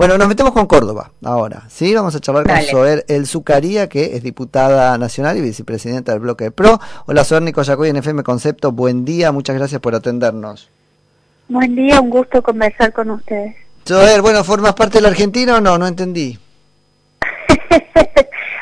Bueno, nos metemos con Córdoba ahora, ¿sí? Vamos a charlar con Soer El Zucaría, que es diputada nacional y vicepresidenta del bloque de PRO. Hola, Soer Nico Yacoy en FM Concepto. Buen día, muchas gracias por atendernos. Buen día, un gusto conversar con ustedes. Soer, bueno, ¿formas parte de la Argentina o no? No entendí.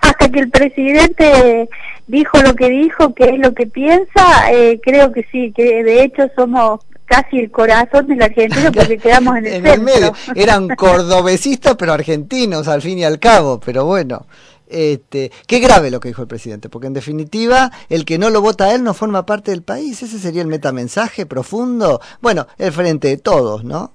Hasta que el presidente dijo lo que dijo, que es lo que piensa, eh, creo que sí, que de hecho somos casi el corazón de la Argentina porque quedamos en el, en medio. Eran cordobesistas pero argentinos al fin y al cabo, pero bueno. Este, qué grave lo que dijo el presidente, porque en definitiva el que no lo vota a él no forma parte del país, ese sería el metamensaje profundo, bueno, el frente de todos, ¿no?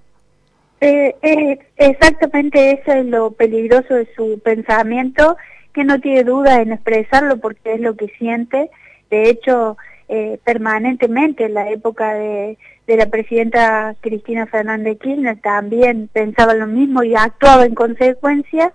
Eh, eh, exactamente eso es lo peligroso de su pensamiento, que no tiene duda en expresarlo porque es lo que siente, de hecho eh, permanentemente en la época de, de la presidenta Cristina Fernández Kirchner también pensaba lo mismo y actuaba en consecuencia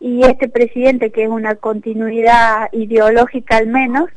y este presidente que es una continuidad ideológica al menos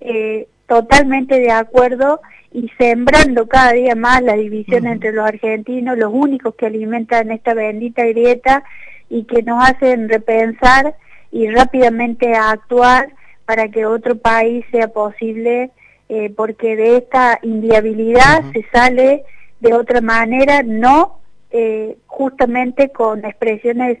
eh, totalmente de acuerdo y sembrando cada día más la división entre los argentinos, los únicos que alimentan esta bendita grieta y que nos hacen repensar y rápidamente actuar para que otro país sea posible eh, porque de esta inviabilidad se sale de otra manera, no eh, justamente con expresiones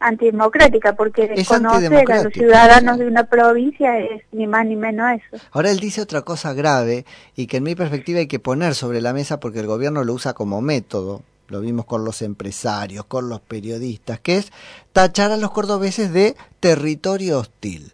antidemocráticas, porque desconocer a los ciudadanos de una provincia es ni más ni menos eso. Ahora él dice otra cosa grave y que en mi perspectiva hay que poner sobre la mesa porque el gobierno lo usa como método. Lo vimos con los empresarios, con los periodistas, que es tachar a los cordobeses de territorio hostil.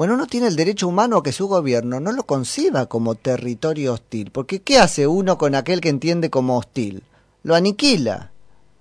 Bueno, uno tiene el derecho humano a que su gobierno no lo conciba como territorio hostil, porque ¿qué hace uno con aquel que entiende como hostil? Lo aniquila.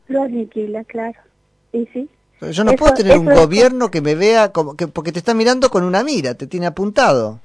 Lo aniquila, claro. Y sí. yo no puedo tener un gobierno que me vea como que porque te está mirando con una mira, te tiene apuntado.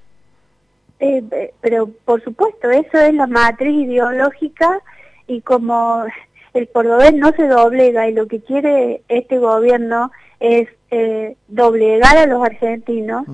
Eh, eh, pero por supuesto, eso es la matriz ideológica y como el cordobés no se doblega y lo que quiere este gobierno es eh, doblegar a los argentinos.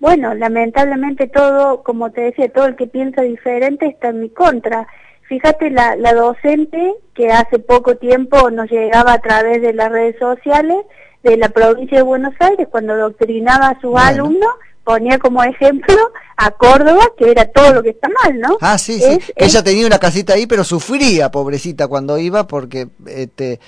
Bueno, lamentablemente todo, como te decía, todo el que piensa diferente está en mi contra. Fíjate, la, la docente que hace poco tiempo nos llegaba a través de las redes sociales de la provincia de Buenos Aires, cuando doctrinaba a sus alumnos, ponía como ejemplo a Córdoba, que era todo lo que está mal, ¿no? Ah, sí, sí. Ella tenía una casita ahí, pero sufría, pobrecita, cuando iba, porque este,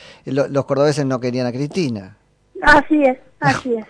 los cordobeses no querían a Cristina. Así es, así es.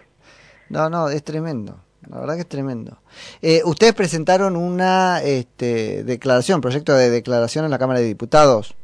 No, no, es tremendo. La verdad que es tremendo. Eh, ustedes presentaron una este, declaración, proyecto de declaración en la Cámara de Diputados.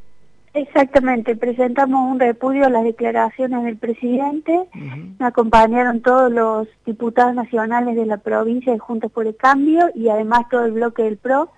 Exactamente, presentamos un repudio a las declaraciones del presidente, me acompañaron todos los diputados nacionales de la provincia de Juntos por el Cambio y además todo el bloque del PRO,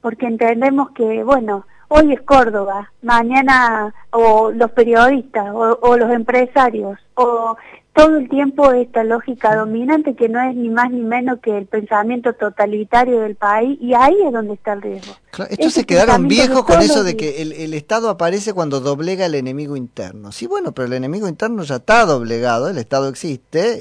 porque entendemos que, bueno, hoy es Córdoba, mañana o los periodistas o, los empresarios o todo el tiempo esta lógica dominante que no es ni más ni menos que el pensamiento totalitario del país y ahí es donde está el riesgo. estos se quedaron viejos con eso de que el, Estado aparece cuando doblega el enemigo interno. Sí, bueno, pero el enemigo interno ya está doblegado, el Estado existe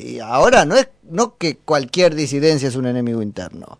y ahora no es no que cualquier disidencia es un enemigo interno.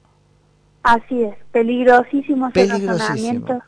Así es, peligrosísimo ese razonamiento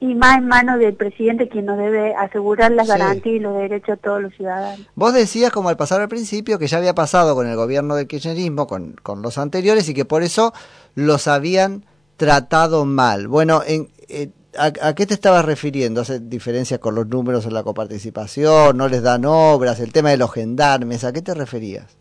y más en manos del presidente quien nos debe asegurar las garantías y los derechos de todos los ciudadanos. Vos decías, como al pasar al principio, que ya había pasado con el gobierno del kirchnerismo, con, con los anteriores, y que por eso los habían tratado mal. Bueno, en, eh, ¿a, qué te estabas refiriendo? ¿Hace diferencia con los números en la coparticipación? ¿No les dan obras? ¿El tema de los gendarmes? ¿A qué te referías?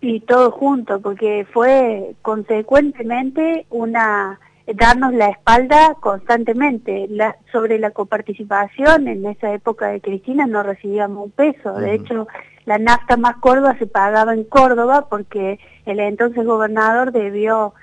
Y todo junto, porque fue consecuentemente una darnos la espalda constantemente. La, sobre la coparticipación, en esa época de Cristina no recibíamos un peso. De hecho, la nafta más Córdoba se pagaba en Córdoba porque el entonces gobernador debió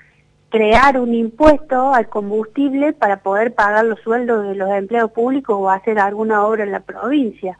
crear un impuesto al combustible para poder pagar los sueldos de los empleados públicos o hacer alguna obra en la provincia.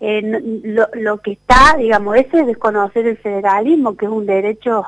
Eh, lo, lo que está, digamos, ese es desconocer el federalismo, que es un derecho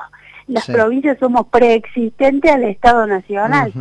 las provincias somos preexistentes al Estado Nacional.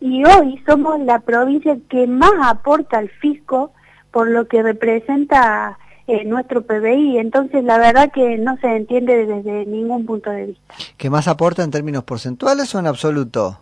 Y hoy somos la provincia que más aporta al fisco por lo que representa eh, nuestro PBI. Entonces, la verdad que no se entiende desde ningún punto de vista. ¿Qué más aporta en términos porcentuales o en absoluto?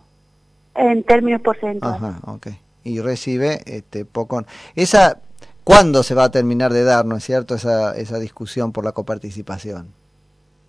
En términos porcentuales. Ajá, ok. Y recibe este poco. Esa ¿Cuándo se va a terminar de dar, no es cierto, esa, esa discusión por la coparticipación?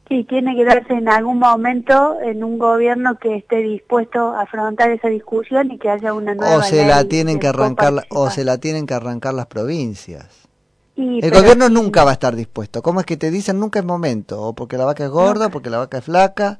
Sí, tiene que darse en algún momento en un gobierno que esté dispuesto a afrontar esa discusión y que haya una nueva o se la tienen que arrancar o se la tienen que arrancar las provincias. el gobierno nunca va a estar dispuesto. ¿Cómo es que te dicen nunca es momento? O porque la vaca es gorda, o porque la vaca es flaca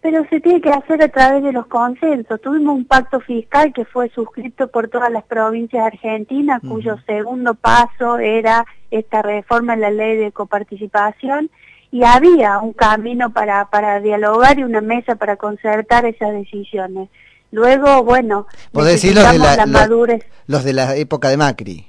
pero se tiene que hacer a través de los consensos. Tuvimos un pacto fiscal que fue suscrito por todas las provincias argentinas, cuyo segundo paso era esta reforma en la ley de coparticipación, y había un camino para, para dialogar y una mesa para concertar esas decisiones. Luego, bueno, decir los de la, madurez. Los de la época de Macri.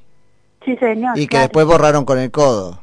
Sí, señor. Y que después borraron con el codo.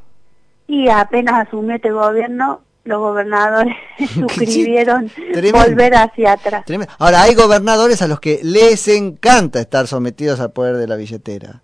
Y apenas asumió este gobierno, los gobernadores suscribieron volver hacia atrás. Ahora, hay gobernadores a los que les encanta estar sometidos al poder de la billetera.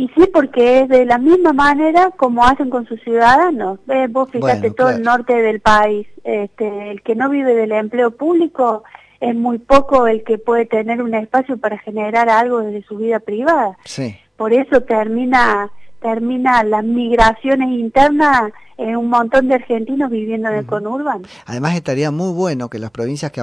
Y sí, porque es de la misma manera como hacen con sus ciudadanos. vos fíjate todo el norte del país. Este, el que no vive del empleo público es muy poco el que puede tener un espacio para generar algo desde su vida privada. Sí. Por eso termina termina las migraciones internas en un montón de argentinos viviendo en el conurbano. Además estaría muy bueno que las provincias que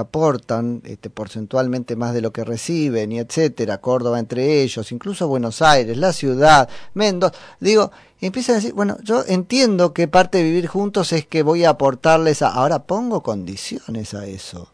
aportan este, porcentualmente más de lo que reciben y etcétera, Córdoba entre ellos, incluso Buenos Aires, la ciudad, Mendoza, digo, empiezan a decir, bueno, yo entiendo que parte de vivir juntos es que voy a aportarles a, ahora pongo condiciones a eso.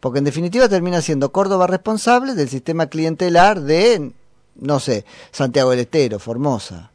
Porque en definitiva termina siendo Córdoba responsable del sistema clientelar de, no sé, Santiago del Estero, Formosa.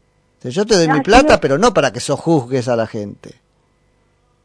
Yo te doy mi plata, pero no para que sojuzgues a la gente.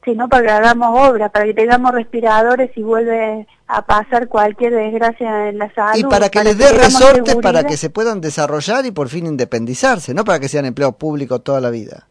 Sino para que hagamos obra, para que tengamos respiradores y vuelve a pasar cualquier desgracia en la salud. Y para que les dé resorte para que se puedan desarrollar y por fin independizarse, no para que sean empleados públicos toda la vida.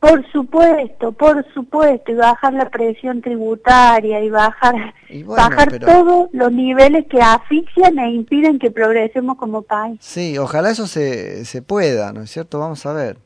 Por supuesto, por supuesto, y bajar la presión tributaria y bajar, bajar todos los niveles que asfixian e impiden que progresemos como país. Sí, ojalá eso se, se pueda, ¿no es cierto? Vamos a ver.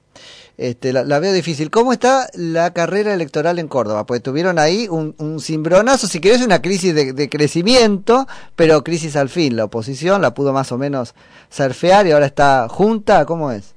Este, la, veo difícil. ¿Cómo está la carrera electoral en Córdoba? Pues tuvieron ahí un, un cimbronazo, si querés una crisis de, de, crecimiento, pero crisis al fin. La oposición la pudo más o menos surfear y ahora está junta. ¿Cómo es?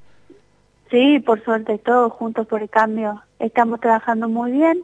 Sí, por suerte todos juntos por el cambio estamos trabajando muy bien.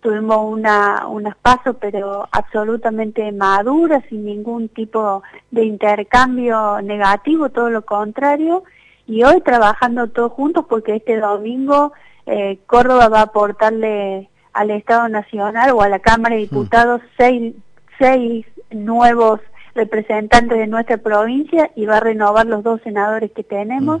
Tuvimos una, unas pasos, pero absolutamente maduras, sin ningún tipo de intercambio negativo, todo lo contrario. Y hoy trabajando todos juntos porque este domingo eh, Córdoba va a aportarle al Estado Nacional o a la Cámara de mm. Diputados seis, seis nuevos representantes de nuestra provincia y va a renovar los dos senadores que tenemos.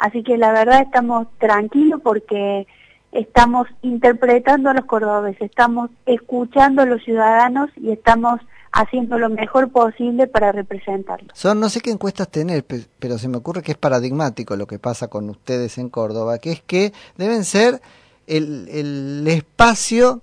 Así que la verdad estamos tranquilos porque estamos interpretando a los cordobeses, estamos escuchando a los ciudadanos y estamos haciendo lo mejor posible para representarlos. Son, no sé qué encuestas tener, pero se me ocurre que es paradigmático lo que pasa con ustedes en Córdoba, que es que deben ser el, el espacio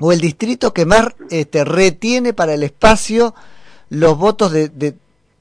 o el distrito que más este, retiene para el espacio los votos de, de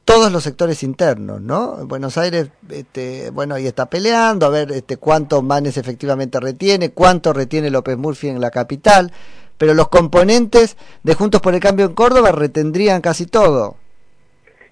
todos los sectores internos, ¿no? Buenos Aires, este, bueno, ahí está peleando, a ver este, cuánto Manes efectivamente retiene, cuánto retiene López Murphy en la capital, pero los componentes de Juntos por el Cambio en Córdoba retendrían casi todo.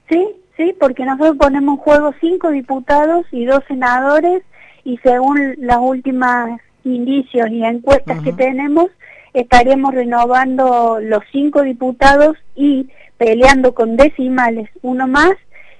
Sí, sí, porque nosotros ponemos en juego cinco diputados y dos senadores y según las últimas indicios y encuestas que tenemos, estaríamos renovando los cinco diputados y peleando con decimales, uno más,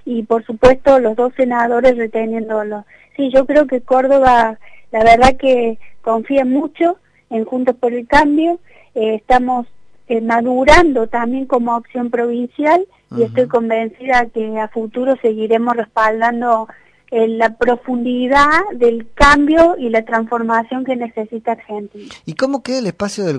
y por supuesto los dos senadores reteniéndolo. Sí, yo creo que Córdoba, la verdad que confía mucho en Juntos por el Cambio, eh, estamos eh, madurando también como opción provincial y estoy convencida que a futuro seguiremos respaldando la profundidad del cambio y la transformación que necesita Argentina. ¿Y cómo queda el espacio del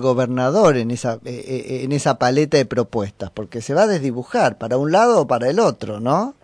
gobernador en esa, eh, eh, en esa paleta de propuestas? Porque se va a desdibujar para un lado o para el otro, ¿no?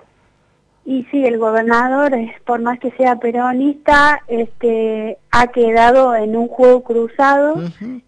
Y sí, el gobernador, por más que sea peronista, este, ha quedado en un juego cruzado,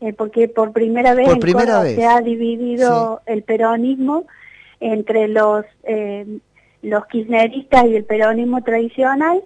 eh, porque por primera vez en primera se ha dividido el peronismo entre los los kirchneristas y el peronismo tradicional.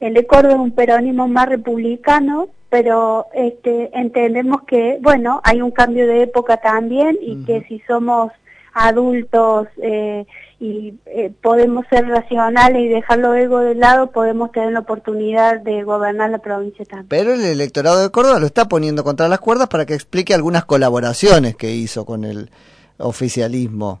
El de Córdoba es un peronismo más republicano, pero este, entendemos que, bueno, hay un cambio de época también y que si somos adultos eh, y eh, podemos ser racionales y dejar los ego de lado, podemos tener la oportunidad de gobernar la provincia también. Pero el electorado de Córdoba lo está poniendo contra las cuerdas para que explique algunas colaboraciones que hizo con el oficialismo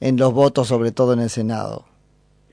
en los votos, sobre todo en el Senado.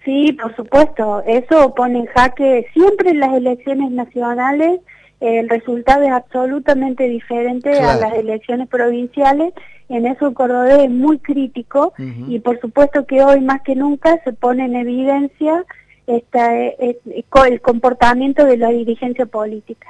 Sí, por supuesto, eso pone en jaque siempre en las elecciones nacionales el resultado es absolutamente diferente a las elecciones provinciales. En eso el cordobés es muy crítico y por supuesto que hoy más que nunca se pone en evidencia esta, el comportamiento de la dirigencia política.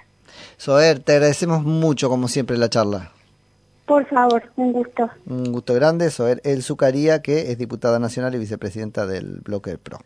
Soer, te agradecemos mucho como siempre la charla. Por favor, un gusto. Un gusto grande, Soer El Zucaría, que es diputada nacional y vicepresidenta del bloque del PRO.